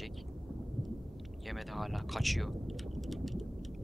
yiyecek. Yemedi hala. Kaçıyor.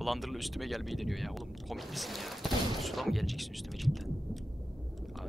Blunder'la üstüme gelmeyi deniyor ya. Oğlum komik misin ya? Suda mı geleceksin üstüme cidden?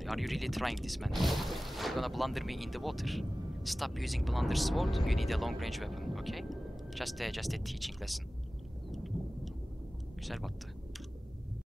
Are you really trying this man? You're gonna blunder me in the water. Stop using blunder sword. You need a long range weapon, okay? Just a, just a teaching lesson. Güzel battı.